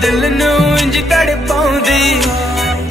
ਦਿਲ ਨੂੰ ਇੰਜ ਤੜਪਾਉਂਦੀ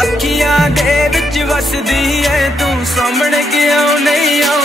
ਅੱਖੀਆਂ ਦੇ ਵਿੱਚ ਵਸਦੀ ਏ ਤੂੰ ਸਾਹਮਣੇ ਕਿਉਂ ਨਹੀਂ ਆਉਂਦੀ?